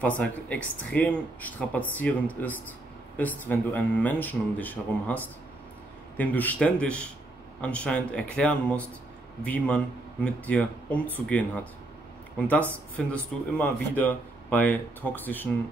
was halt extrem strapazierend ist, ist, wenn du einen Menschen um dich herum hast, dem du ständig anscheinend erklären musst, wie man mit dir umzugehen hat. Und das findest du immer wieder bei toxischen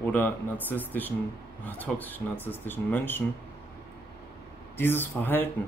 oder narzisstischen oder toxischen narzisstischen Menschen. Dieses Verhalten.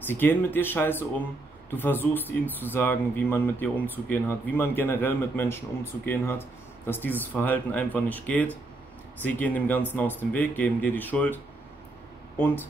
Sie gehen mit dir scheiße um, du versuchst ihnen zu sagen, wie man mit dir umzugehen hat, wie man generell mit Menschen umzugehen hat, dass dieses Verhalten einfach nicht geht. Sie gehen dem Ganzen aus dem Weg, geben dir die Schuld und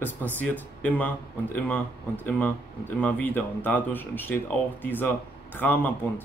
es passiert immer und immer und immer und immer wieder. Und dadurch entsteht auch dieser Dramabund,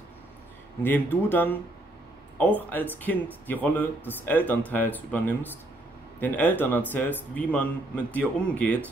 in dem du dann auch als Kind die Rolle des Elternteils übernimmst, den Eltern erzählst, wie man mit dir umgeht,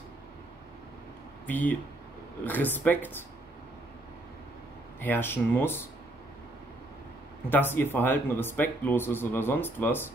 wie Respekt herrschen muss, dass ihr Verhalten respektlos ist oder sonst was,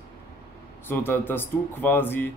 so dass du quasi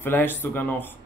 vielleicht sogar noch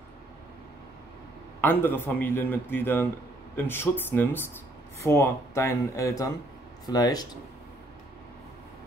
andere Familienmitglieder in Schutz nimmst vor deinen Eltern, vielleicht.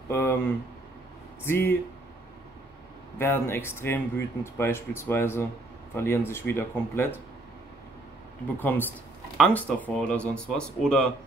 Ähm, sie werden extrem wütend beispielsweise, verlieren sich wieder komplett. Du bekommst Angst davor oder sonst was. Oder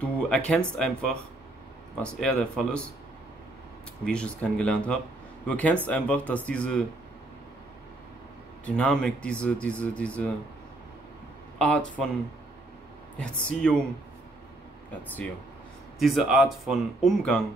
du erkennst einfach, was eher der Fall ist, wie ich es kennengelernt habe. Du erkennst einfach, dass diese Dynamik, diese, diese, diese Art von Erziehung, Erziehung, diese Art von Umgang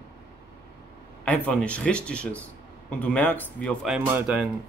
einfach nicht richtig ist. Und du merkst, wie auf einmal dein,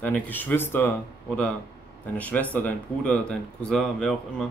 deine Geschwister oder deine Schwester, dein Bruder, dein Cousin, wer auch immer,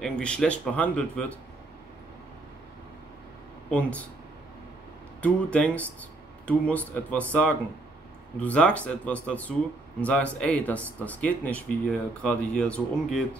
irgendwie schlecht behandelt wird. Und du denkst, du musst etwas sagen. Und du sagst etwas dazu und sagst, ey, das, das geht nicht, wie ihr gerade hier so umgeht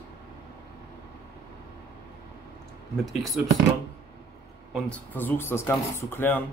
mit XY und versuchst das Ganze zu klären.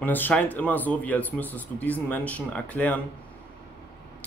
Und es scheint immer so, wie als müsstest du diesen Menschen erklären,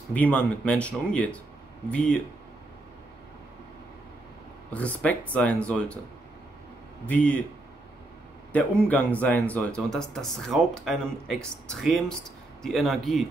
wie man mit Menschen umgeht, wie Respekt sein sollte, wie der Umgang sein sollte. Und das, das raubt einem extremst die Energie.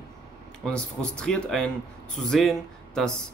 Und es frustriert einen zu sehen, dass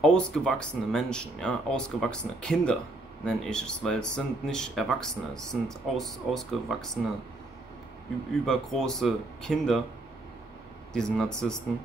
ausgewachsene Menschen, ja, ausgewachsene Kinder, nenne ich es, weil es sind nicht Erwachsene, es sind aus, ausgewachsene, übergroße Kinder, diese Narzissten.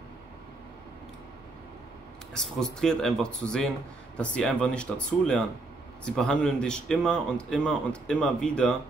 Es frustriert einfach zu sehen, dass sie einfach nicht dazulernen. Sie behandeln dich immer und immer und immer wieder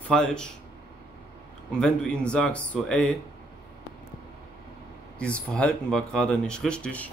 falsch. Und wenn du ihnen sagst, so, ey, dieses Verhalten war gerade nicht richtig,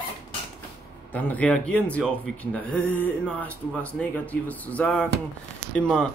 dann reagieren sie auch wie Kinder. Hey, immer hast du was Negatives zu sagen, immer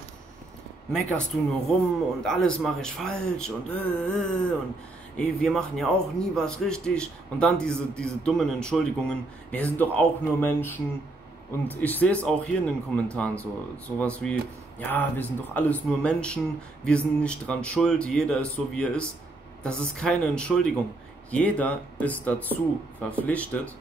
meckerst du nur rum und alles mache ich falsch und, äh, und ey, wir machen ja auch nie was richtig. Und dann diese, diese dummen Entschuldigungen, wir sind doch auch nur Menschen. Und ich sehe es auch hier in den Kommentaren so, sowas wie, ja, wir sind doch alles nur Menschen, wir sind nicht dran schuld, jeder ist so wie er ist. Das ist keine Entschuldigung. Jeder ist dazu verpflichtet,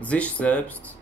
sich selbst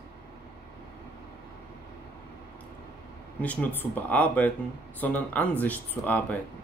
nicht nur zu bearbeiten, sondern an sich zu arbeiten.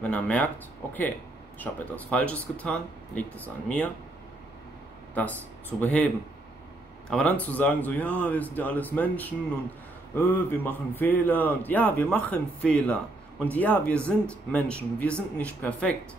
Wenn er merkt, okay, ich habe etwas Falsches getan, liegt es an mir, das zu beheben. Aber dann zu sagen, so, ja, wir sind ja alles Menschen und äh, wir machen Fehler und ja, wir machen Fehler und ja, wir sind Menschen, wir sind nicht perfekt.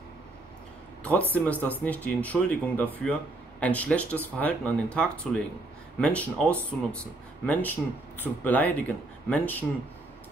Trotzdem ist das nicht die Entschuldigung dafür, ein schlechtes Verhalten an den Tag zu legen, Menschen auszunutzen, Menschen zu beleidigen, Menschen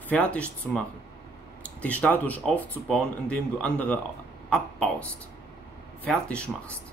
fertig zu machen, dich dadurch aufzubauen, indem du andere abbaust, fertig machst.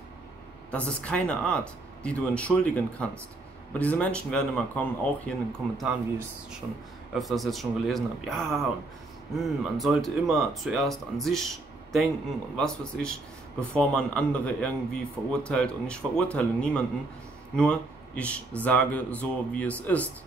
Das ist keine Art, die du entschuldigen kannst. Aber diese Menschen werden immer kommen, auch hier in den Kommentaren, wie ich es schon öfters jetzt schon gelesen habe. Ja, und, mh, hm, man sollte immer zuerst an sich denken und was weiß ich bevor man andere irgendwie verurteilt. Und ich verurteile niemanden, nur ich sage so, wie es ist.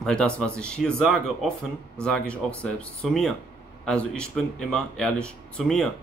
Weil das, was ich hier sage, offen, sage ich auch selbst zu mir. Also ich bin immer ehrlich zu mir.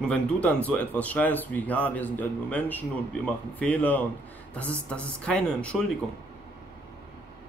Nur wenn du dann so etwas schreibst wie, ja, wir sind ja nur Menschen und wir machen Fehler und das ist, das ist keine Entschuldigung.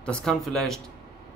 Das kann vielleicht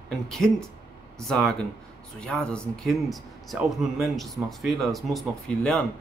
ein Kind sagen, so ja, das ist ein Kind, ist ja auch nur ein Mensch, es macht Fehler, es muss noch viel lernen.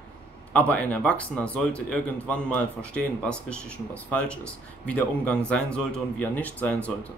Aber ein Erwachsener sollte irgendwann mal verstehen, was richtig und was falsch ist, wie der Umgang sein sollte und wie er nicht sein sollte.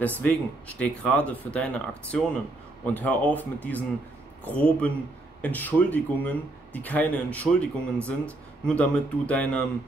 Deswegen steh gerade für deine Aktionen und hör auf mit diesen groben Entschuldigungen, die keine Entschuldigungen sind, nur damit du deinem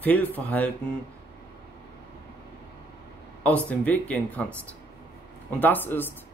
Fehlverhalten aus dem Weg gehen kannst. Und das ist,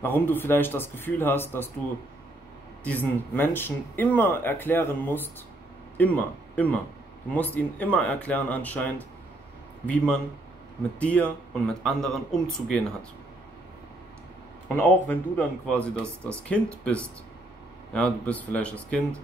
warum du vielleicht das Gefühl hast, dass du diesen Menschen immer erklären musst, immer, immer. Du musst ihnen immer erklären anscheinend, wie man mit dir und mit anderen umzugehen hat. Und auch wenn du dann quasi das, das Kind bist, ja, du bist vielleicht das Kind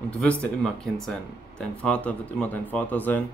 und du wirst ja immer Kind sein. Dein Vater wird immer dein Vater sein.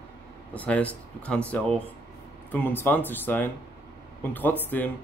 Das heißt, du kannst ja auch 25 sein und trotzdem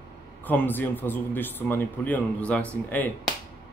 kommen sie und versuchen dich zu manipulieren und du sagst ihnen, ey,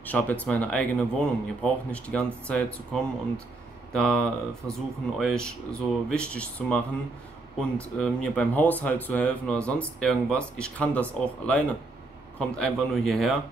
ich habe jetzt meine eigene Wohnung, ihr braucht nicht die ganze Zeit zu kommen und da versuchen euch so wichtig zu machen und äh, mir beim Haushalt zu helfen oder sonst irgendwas. Ich kann das auch alleine. Kommt einfach nur hierher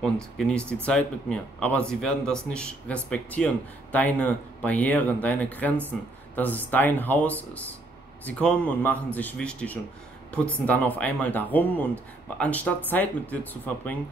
und genießt die Zeit mit mir. Aber sie werden das nicht respektieren. Deine Barrieren, deine Grenzen, dass es dein Haus ist. Sie kommen und machen sich wichtig und putzen dann auf einmal da rum und anstatt Zeit mit dir zu verbringen,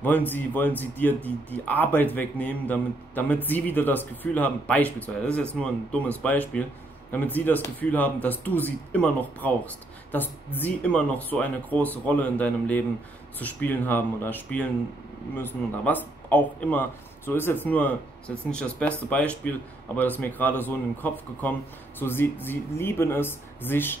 wollen sie, wollen sie dir die, die Arbeit wegnehmen, damit, damit sie wieder das Gefühl haben, beispielsweise, das ist jetzt nur ein dummes Beispiel, damit sie das Gefühl haben, dass du sie immer noch brauchst, dass sie immer noch so eine große Rolle in deinem Leben zu spielen haben oder spielen müssen oder was auch immer. So ist jetzt nur, ist jetzt nicht das beste Beispiel, aber das ist mir gerade so in den Kopf gekommen. So sie, sie lieben es, sich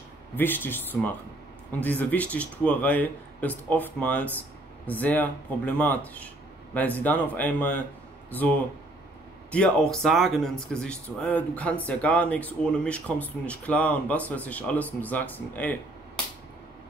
wichtig zu machen. Und diese Wichtigtuerei ist oftmals sehr problematisch, weil sie dann auf einmal so dir auch sagen ins Gesicht, so, äh, du kannst ja gar nichts, ohne mich kommst du nicht klar und was weiß ich alles und du sagst ihm, ey,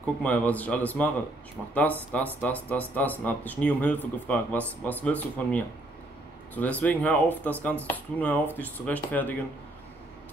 guck mal, was ich alles mache. Ich mach das, das, das, das, das und hab dich nie um Hilfe gefragt, was, was willst du von mir? So, deswegen hör auf, das Ganze zu tun, hör auf, dich zu rechtfertigen,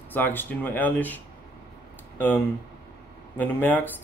sage ich dir nur ehrlich, ähm, wenn du merkst,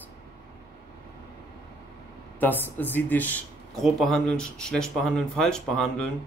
dass sie dich grob behandeln, schlecht behandeln, falsch behandeln,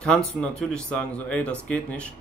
kannst du natürlich sagen, so, ey, das geht nicht.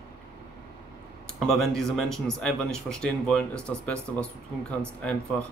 Aber wenn diese Menschen es einfach nicht verstehen wollen, ist das Beste, was du tun kannst, einfach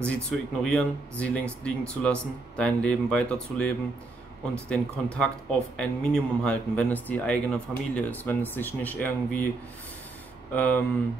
sie zu ignorieren, sie links liegen zu lassen, dein Leben weiterzuleben und den Kontakt auf ein Minimum halten, wenn es die eigene Familie ist, wenn es sich nicht irgendwie ähm,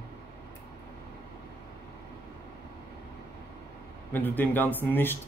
wenn du dem Ganzen nicht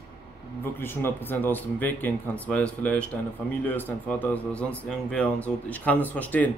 wirklich 100% aus dem Weg gehen kannst, weil es vielleicht deine Familie ist, dein Vater ist oder sonst irgendwer und so. Ich kann es verstehen.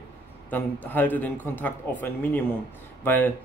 Dann halte den Kontakt auf ein Minimum, weil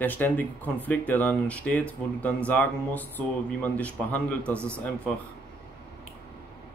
der ständige Konflikt, der dann entsteht, wo du dann sagen musst, so wie man dich behandelt, das ist einfach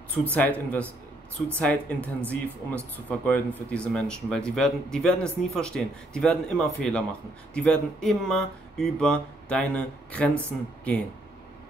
zu, Zeitinvest zu zeitintensiv, um es zu vergeuden für diese Menschen, weil die werden, die werden es nie verstehen. Die werden immer Fehler machen. Die werden immer über deine Grenzen gehen.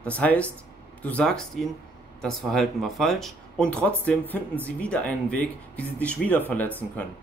Das heißt, du sagst ihnen, das Verhalten war falsch und trotzdem finden sie wieder einen Weg, wie sie dich wieder verletzen können.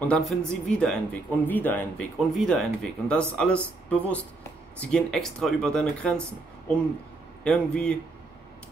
Und dann finden sie wieder einen Weg und wieder einen Weg und wieder einen Weg. Und das ist alles bewusst. Sie gehen extra über deine Grenzen, um irgendwie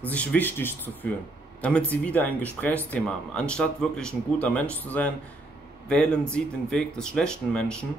sich wichtig zu fühlen, damit sie wieder ein Gesprächsthema haben. Anstatt wirklich ein guter Mensch zu sein, wählen sie den Weg des schlechten Menschen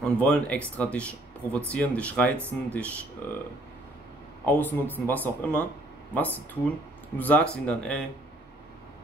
und wollen extra dich provozieren, dich reizen, dich äh, ausnutzen, was auch immer, was sie tun. Und du sagst ihnen dann, ey,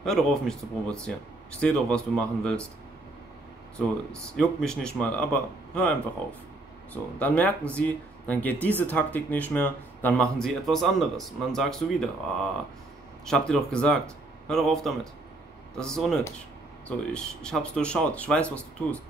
hör doch auf, mich zu provozieren. Ich sehe doch, was du machen willst. So, es juckt mich nicht mal, aber hör einfach auf. So, dann merken sie, dann geht diese Taktik nicht mehr, dann machen sie etwas anderes. Und dann sagst du wieder, ah, ich hab dir doch gesagt, hör doch auf damit. Das ist unnötig. So, ich, ich hab's durchschaut, ich weiß, was du tust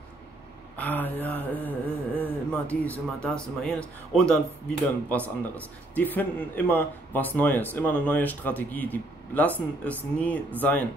ah ja, äh, äh, äh, immer dies, immer das, immer jenes und dann wieder was anderes. Die finden immer was Neues, immer eine neue Strategie, die lassen es nie sein.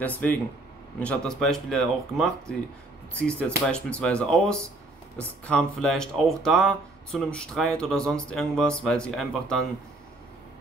Deswegen, und ich habe das Beispiel ja auch gemacht, du ziehst jetzt beispielsweise aus, es kam vielleicht auch da zu einem Streit oder sonst irgendwas, weil sie einfach dann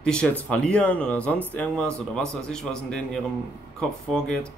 dich jetzt verlieren oder sonst irgendwas oder was weiß ich, was in denen ihrem Kopf vorgeht.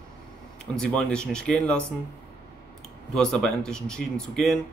Und sie wollen dich nicht gehen lassen. Du hast aber endlich entschieden zu gehen.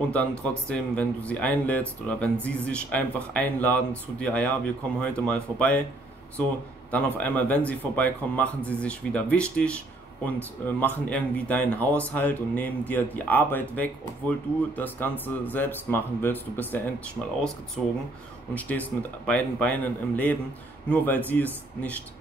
und dann trotzdem, wenn du sie einlädst oder wenn sie sich einfach einladen zu dir, ah ja, wir kommen heute mal vorbei, so, dann auf einmal, wenn sie vorbeikommen, machen sie sich wieder wichtig und äh, machen irgendwie deinen Haushalt und nehmen dir die Arbeit weg, obwohl du das Ganze selbst machen willst. Du bist ja endlich mal ausgezogen und stehst mit beiden Beinen im Leben. Nur weil sie es nicht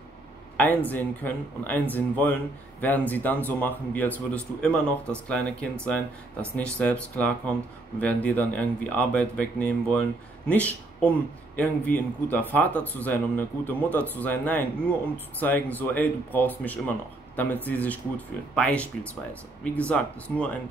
einsehen können und einsehen wollen, werden sie dann so machen, wie als würdest du immer noch das kleine Kind sein, das nicht selbst klarkommt und werden dir dann irgendwie Arbeit wegnehmen wollen. Nicht um irgendwie ein guter Vater zu sein, um eine gute Mutter zu sein, nein, nur um zu zeigen, so, ey, du brauchst mich immer noch, damit sie sich gut fühlen. Beispielsweise. Wie gesagt, ist nur ein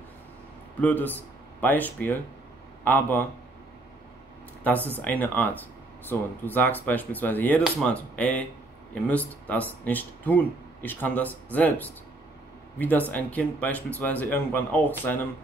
blödes Beispiel, aber das ist eine Art. So, und du sagst beispielsweise jedes Mal so, ey, ihr müsst das nicht tun. Ich kann das selbst. Wie das ein Kind beispielsweise irgendwann auch seinem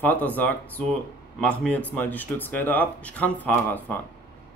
Vater sagt, so, mach mir jetzt mal die Stützräder ab, ich kann Fahrrad fahren.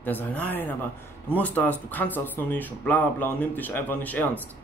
Der sagt, nein, aber du musst das, du kannst das noch nicht und bla bla und nimmt dich einfach nicht ernst.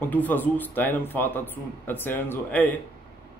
Und du versuchst deinem Vater zu erzählen, so, ey,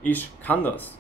ich kann das.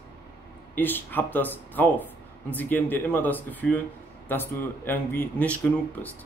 Ich hab das drauf. Und sie geben dir immer das Gefühl, dass du irgendwie nicht genug bist.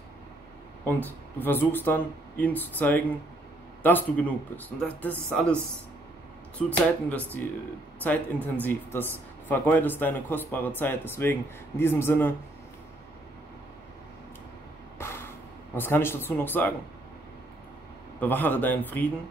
Und du versuchst dann, ihnen zu zeigen, dass du genug bist. Und das, das ist alles zu zeitintensiv. Das vergeudest deine kostbare Zeit. Deswegen, in diesem Sinne, was kann ich dazu noch sagen? Bewahre deinen Frieden.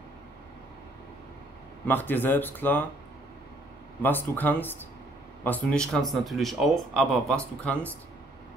Mach dir selbst klar, was du kannst, was du nicht kannst natürlich auch, aber was du kannst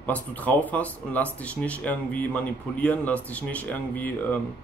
was du drauf hast und lass dich nicht irgendwie manipulieren, lass dich nicht irgendwie ähm,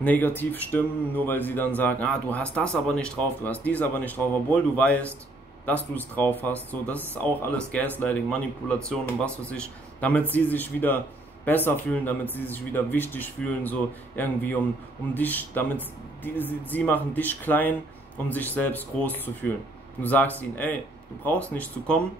negativ stimmen, nur weil sie dann sagen, ah, du hast das aber nicht drauf, du hast dies aber nicht drauf, obwohl du weißt, dass du es drauf hast. So, das ist auch alles Gaslighting, Manipulation und was weiß ich, damit sie sich wieder besser fühlen, damit sie sich wieder wichtig fühlen, so irgendwie um, um dich, damit die, sie, sie machen dich klein, um sich selbst groß zu fühlen. Du sagst ihnen, ey, du brauchst nicht zu kommen,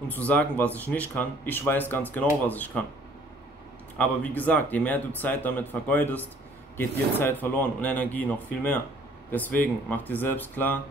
und zu sagen, was ich nicht kann. Ich weiß ganz genau, was ich kann. Aber wie gesagt, je mehr du Zeit damit vergeudest, geht dir Zeit verloren und Energie noch viel mehr. Deswegen mach dir selbst klar,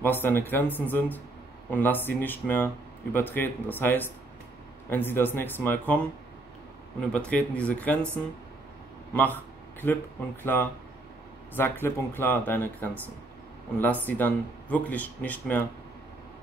was deine Grenzen sind und lass sie nicht mehr übertreten. Das heißt, wenn sie das nächste Mal kommen und übertreten diese Grenzen, mach klipp und klar, sag klipp und klar deine Grenzen und lass sie dann wirklich nicht mehr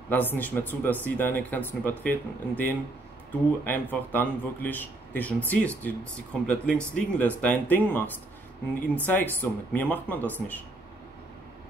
lass es nicht mehr zu, dass sie deine Grenzen übertreten, indem du einfach dann wirklich dich entziehst, sie komplett links liegen lässt, dein Ding machst und ihnen zeigst, so mit mir macht man das nicht.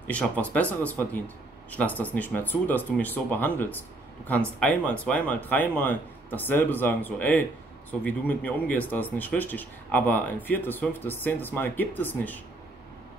Ich habe was Besseres verdient. Ich lasse das nicht mehr zu, dass du mich so behandelst. Du kannst einmal, zweimal, dreimal dasselbe sagen, so ey, so wie du mit mir umgehst, das ist nicht richtig. Aber ein viertes, fünftes, zehntes Mal gibt es nicht.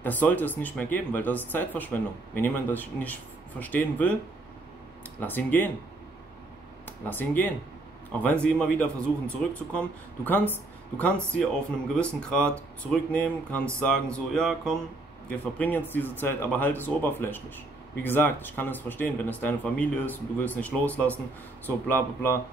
Das sollte es nicht mehr geben, weil das ist Zeitverschwendung. Wenn jemand das nicht verstehen will, Lass ihn gehen. Lass ihn gehen. Auch wenn sie immer wieder versuchen zurückzukommen. Du kannst, du kannst sie auf einem gewissen Grad zurücknehmen, kannst sagen so, ja komm, wir verbringen jetzt diese Zeit, aber halt es oberflächlich. Wie gesagt, ich kann es verstehen, wenn es deine Familie ist und du willst nicht loslassen, so bla bla bla,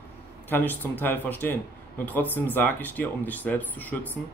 kann ich zum Teil verstehen. Nur trotzdem sage ich dir, um dich selbst zu schützen,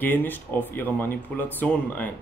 geh nicht auf ihre Manipulationen ein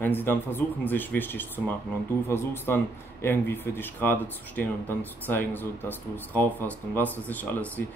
wenn sie dann versuchen, sich wichtig zu machen und du versuchst dann irgendwie für dich gerade zu stehen und dann zu zeigen, so, dass du es drauf hast und was weiß ich alles. Sie,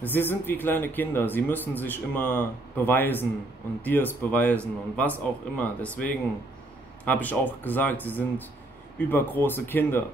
sie sind wie kleine Kinder, sie müssen sich immer beweisen und dir es beweisen und was auch immer. Deswegen habe ich auch gesagt, sie sind übergroße Kinder.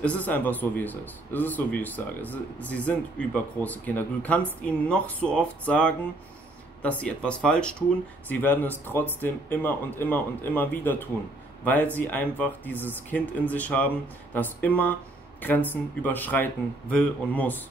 Es ist einfach so, wie es ist. Es ist so, wie ich sage. Sie sind übergroße Kinder. Du kannst ihnen noch so oft sagen, dass sie etwas falsch tun, sie werden es trotzdem immer und immer und immer wieder tun, weil sie einfach dieses Kind in sich haben, das immer Grenzen überschreiten will und muss.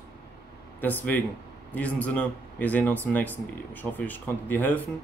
Deswegen, in diesem Sinne, wir sehen uns im nächsten Video. Ich hoffe, ich konnte dir helfen.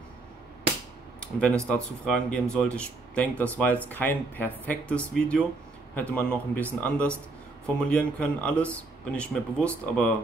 Und wenn es dazu Fragen geben sollte, ich denke, das war jetzt kein perfektes Video. Hätte man noch ein bisschen anders formulieren können, alles, bin ich mir bewusst, aber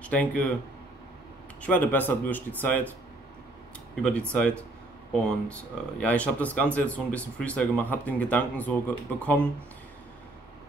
ich denke, ich werde besser durch die Zeit, über die Zeit. Und äh, ja, ich habe das Ganze jetzt so ein bisschen Freestyle gemacht, habe den Gedanken so bekommen.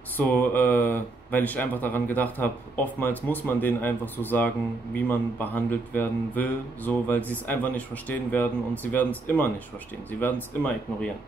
so, äh, weil ich einfach daran gedacht habe, oftmals muss man denen einfach so sagen, wie man behandelt werden will, so, weil sie es einfach nicht verstehen werden und sie werden es immer nicht verstehen. Sie werden es immer ignorieren.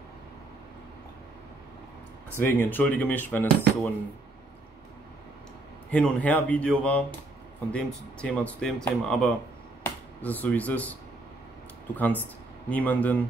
Deswegen entschuldige mich, wenn es so ein Hin- und Her-Video war, von dem Thema zu dem Thema, aber es ist so wie es ist. Du kannst niemanden,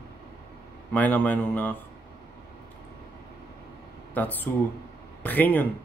meiner Meinung nach, dazu bringen,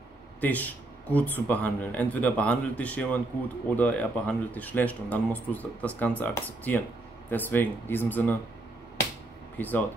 dich gut zu behandeln. Entweder behandelt dich jemand gut oder er behandelt dich schlecht und dann musst du das Ganze akzeptieren. Deswegen, in diesem Sinne, Peace out.